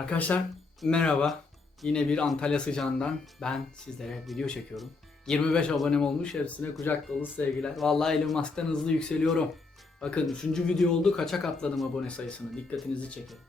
Arkadaşlar merhaba. Yine bir Antalya sıcağından ben sizlere video çekiyorum. 25 abonem olmuş. Hepsine kucak dolu sevgiler. Vallahi Elon Musk'tan hızlı yükseliyorum. Bakın 3. video oldu. Kaça katladım abone sayısını. Dikkatinizi çekerim.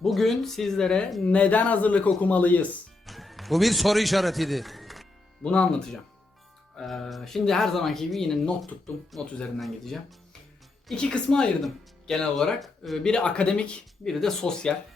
Bugün sizlere neden hazırlık okumalıyız? Bu bir soru işaretiydi. Bunu anlatacağım. Ee, şimdi her zamanki gibi yine not tuttum. Not üzerinden gideceğim. İki kısma ayırdım genel olarak. Ee, Biri akademik, biri de sosyal.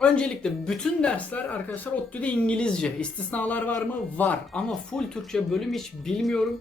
Öncelikle bütün dersler arkadaşlar ODTÜ'de İngilizce. İstisnalar var mı? Var. Ama full Türkçe bölüm hiç bilmiyorum.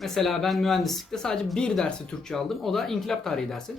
Mesela ben mühendislikte sadece bir dersi Türkçe aldım. O da inkılap tarihi dersi.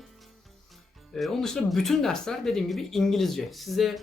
Ee, onun dışında bütün dersler dediğim gibi İngilizce. Size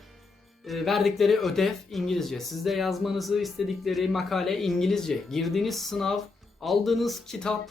e, verdikleri ödev İngilizce. Sizde yazmanızı istedikleri makale İngilizce. Girdiğiniz sınav, aldığınız kitap,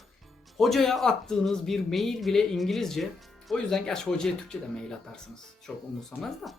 hocaya attığınız bir mail bile İngilizce. O yüzden gerçi hocaya Türkçe de mail atarsınız. Çok umursamaz da.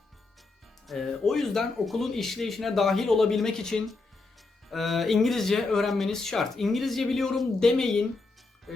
E, o yüzden okulun işleyişine dahil olabilmek için e, İngilizce öğrenmeniz şart. İngilizce biliyorum demeyin. E,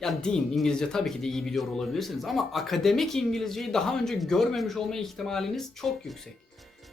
ya deyin İngilizce tabii ki de iyi biliyor olabilirsiniz ama akademik İngilizceyi daha önce görmemiş olma ihtimaliniz çok yüksek.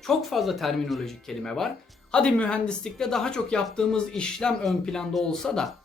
Çok fazla terminolojik kelime var. Hadi mühendislikte daha çok yaptığımız işlem ön planda olsa da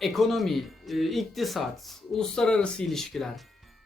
ekonomi, e, iktisat, uluslararası ilişkiler,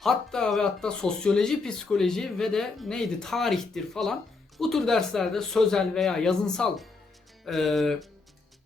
hatta ve hatta sosyoloji, psikoloji ve de neydi tarihtir falan bu tür derslerde sözel veya yazınsal e,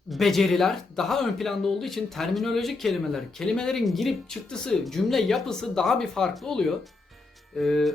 beceriler daha ön planda olduğu için terminolojik kelimeler, kelimelerin girip çıktısı, cümle yapısı daha bir farklı oluyor. Ee,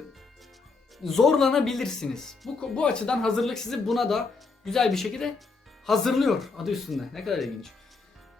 zorlanabilirsiniz. Bu, bu açıdan hazırlık sizi buna da güzel bir şekilde hazırlıyor adı üstünde. Ne kadar ilginç.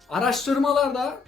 Araştırmalarda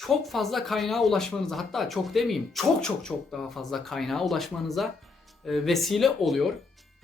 çok fazla kaynağa ulaşmanıza hatta çok demeyeyim çok çok çok daha fazla kaynağa ulaşmanıza e, vesile oluyor.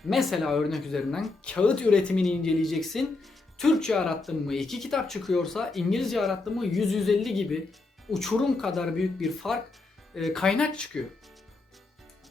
Mesela örnek üzerinden kağıt üretimini inceleyeceksin. Türkçe arattın mı iki kitap çıkıyorsa İngilizce arattın mı 100-150 gibi uçurum kadar büyük bir fark e, kaynak çıkıyor.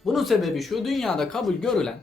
Bunun sebebi şu dünyada kabul görülen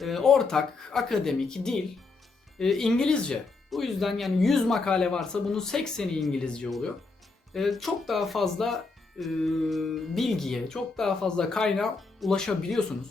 e, ortak akademik dil İngilizce. Bu yüzden yani 100 makale varsa bunun 80'i İngilizce oluyor. E, çok daha fazla e, bilgiye, çok daha fazla kaynağa ulaşabiliyorsunuz.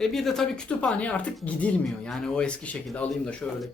E, bir de tabii kütüphaneye artık gidilmiyor. Yani o eski şekilde alayım da şöyle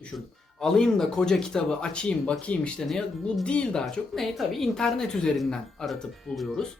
düşürdüm. Alayım da koca kitabı açayım bakayım işte ne bu değil daha çok. Ne tabii internet üzerinden aratıp buluyoruz.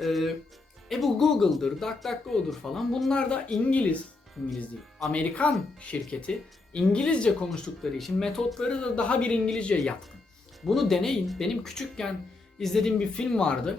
Ee, e bu Google'dır, DuckDuckGo'dur falan. Bunlar da İngiliz, İngiliz değil, Amerikan şirketi. İngilizce konuştukları için metotları da daha bir İngilizce yatkın. Bunu deneyin. Benim küçükken izlediğim bir film vardı.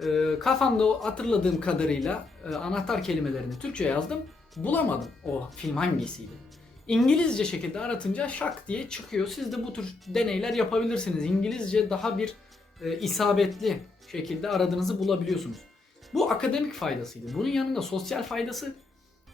Ee, kafamda hatırladığım kadarıyla e, anahtar kelimelerini Türkçe yazdım. Bulamadım o film hangisiydi. İngilizce şekilde aratınca şak diye çıkıyor. Siz de bu tür deneyler yapabilirsiniz. İngilizce daha bir e, isabetli şekilde aradığınızı bulabiliyorsunuz. Bu akademik faydasıydı. Bunun yanında sosyal faydası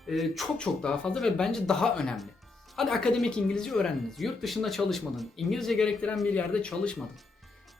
e, çok çok daha fazla ve bence daha önemli. Hadi akademik İngilizce öğrendiniz. Yurt dışında çalışmadın. İngilizce gerektiren bir yerde çalışmadın.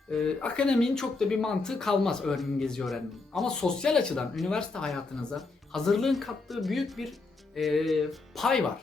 E, akademinin çok da bir mantığı kalmaz İngilizce öğrenmenin. Ama sosyal açıdan üniversite hayatınıza hazırlığın kattığı büyük bir e, pay var.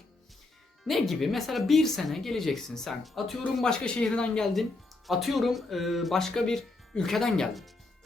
Ne gibi? Mesela bir sene geleceksin sen. Atıyorum başka şehirden geldin. Atıyorum e, başka bir ülkeden geldin.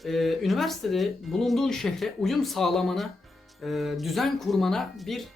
E, üniversitede bulunduğun şehre uyum sağlamana, e, düzen kurmana bir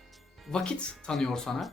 vakit tanıyor sana.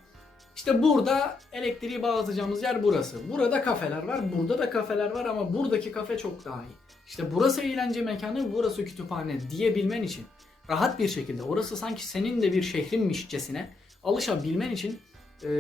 İşte burada elektriği bağlatacağımız yer burası. Burada kafeler var, burada da kafeler var ama buradaki kafe çok daha iyi. İşte burası eğlence mekanı, burası kütüphane diyebilmen için rahat bir şekilde orası sanki senin de bir şehrinmişçesine alışabilmen için e,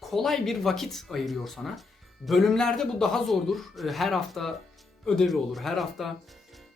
kolay bir vakit ayırıyor sana. Bölümlerde bu daha zordur. E, her hafta ödevi olur. Her hafta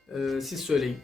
e, siz söyleyin.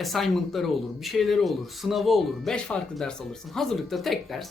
Assignment'ları olur, bir şeyleri olur, sınavı olur. 5 farklı ders alırsın. Hazırlıkta tek ders,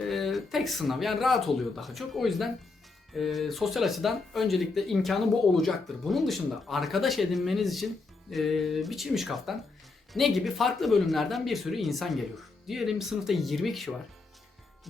e, tek sınav. Yani rahat oluyor daha çok. O yüzden e, sosyal açıdan öncelikle imkanı bu olacaktır. Bunun dışında arkadaş edinmeniz için e, biçilmiş kaftan ne gibi farklı bölümlerden bir sürü insan geliyor. Diyelim sınıfta 20 kişi var.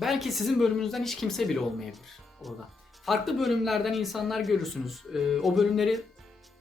Belki sizin bölümünüzden hiç kimse bile olmayabilir orada. Farklı bölümlerden insanlar görürsünüz. Ee, o bölümleri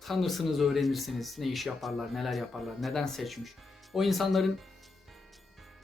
tanırsınız, öğrenirsiniz. Ne iş yaparlar, neler yaparlar, neden seçmiş. O insanların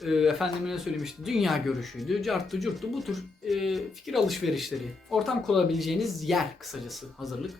e, efendime ne söylemişti, dünya görüşüydü, carttı curttu bu tür e, fikir alışverişleri. Ortam kurabileceğiniz yer kısacası hazırlık.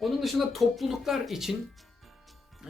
Onun dışında topluluklar için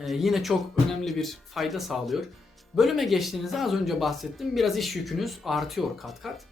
e, yine çok önemli bir fayda sağlıyor. Bölüme geçtiğinizde az önce bahsettim biraz iş yükünüz artıyor kat kat.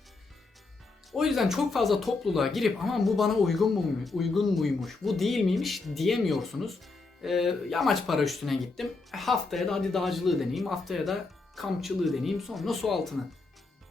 O yüzden çok fazla topluluğa girip aman bu bana uygun mu uygun muymuş, bu değil miymiş diyemiyorsunuz. Ee, yamaç paraşütüne gittim. E, Haftaya da hadi dağcılığı deneyeyim, haftaya da kampçılığı deneyeyim, sonra su altını.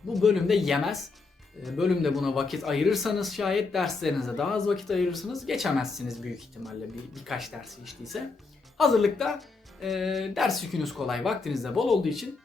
Bu bölümde yemez. Ee, bölümde buna vakit ayırırsanız şayet derslerinize daha az vakit ayırırsınız geçemezsiniz büyük ihtimalle bir, birkaç dersi iştiyse. Hazırlıkta e, ders yükünüz kolay, vaktiniz de bol olduğu için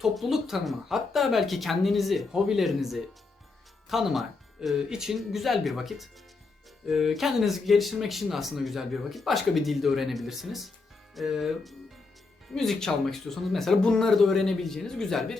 topluluk tanıma hatta belki kendinizi, hobilerinizi tanıma e, için güzel bir vakit. E, kendinizi geliştirmek için de aslında güzel bir vakit. Başka bir dilde öğrenebilirsiniz. E, müzik çalmak istiyorsanız mesela bunları da öğrenebileceğiniz güzel bir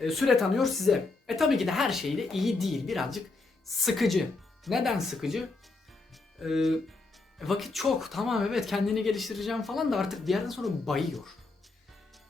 e, süre tanıyor size. E tabii ki de her şey de iyi değil. Birazcık sıkıcı. Neden sıkıcı? E, vakit çok. Tamam evet kendini geliştireceğim falan da artık bir yerden sonra bayıyor.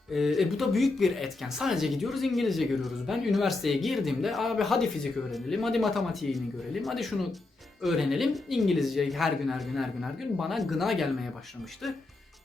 E, e, bu da büyük bir etken. Sadece gidiyoruz İngilizce görüyoruz. Ben üniversiteye girdiğimde abi hadi fizik öğrenelim, hadi matematiğini görelim, hadi şunu öğrenelim. İngilizce her gün her gün her gün her gün bana gına gelmeye başlamıştı.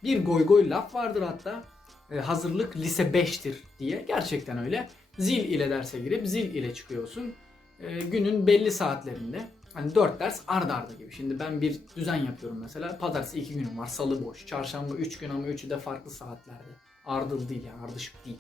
Bir goy goy laf vardır hatta. E, hazırlık lise 5'tir diye. Gerçekten öyle. Zil ile derse girip zil ile çıkıyorsun. E, günün belli saatlerinde. Hani 4 ders arda arda gibi. Şimdi ben bir düzen yapıyorum mesela. Pazartesi 2 günüm var. Salı boş. Çarşamba 3 gün ama 3'ü de farklı saatlerde. Ardıl değil yani ardışık değil.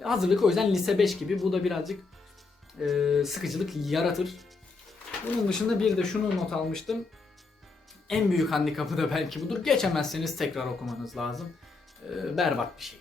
E, hazırlık o yüzden lise 5 gibi. Bu da birazcık e, sıkıcılık yaratır. Bunun dışında bir de şunu not almıştım. En büyük handikapı da belki budur. Geçemezseniz tekrar okumanız lazım. E, berbat bir şey.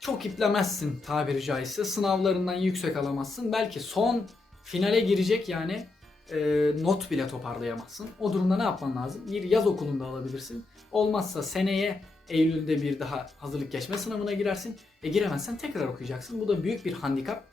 Çok iplemezsin tabiri caizse. Sınavlarından yüksek alamazsın. Belki son finale girecek yani e, not bile toparlayamazsın. O durumda ne yapman lazım? Bir yaz okulunda alabilirsin. Olmazsa seneye Eylül'de bir daha hazırlık geçme sınavına girersin. E giremezsen tekrar okuyacaksın. Bu da büyük bir handikap.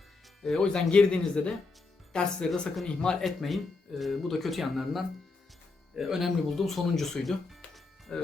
E, o yüzden girdiğinizde de dersleri de sakın ihmal etmeyin. E, bu da kötü yanlarından önemli bulduğum sonuncusuydu. E,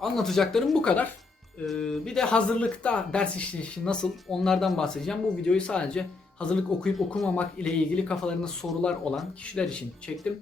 anlatacaklarım bu kadar. E, bir de hazırlıkta ders işleyişi nasıl onlardan bahsedeceğim. Bu videoyu sadece hazırlık okuyup okumamak ile ilgili kafalarında sorular olan kişiler için çektim.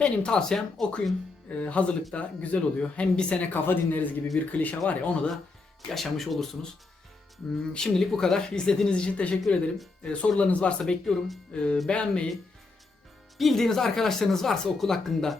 Benim tavsiyem okuyun. Hazırlıkta güzel oluyor. Hem bir sene kafa dinleriz gibi bir klişe var ya onu da yaşamış olursunuz. Hmm, Şimdilik bu kadar. İzlediğiniz için teşekkür ederim. Ee, sorularınız varsa bekliyorum. Ee, beğenmeyi, bildiğiniz arkadaşlarınız varsa okul hakkında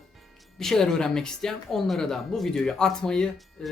bir şeyler öğrenmek isteyen onlara da bu videoyu atmayı e,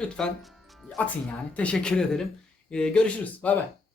lütfen atın yani. Teşekkür ederim. Ee, görüşürüz. Bay bay.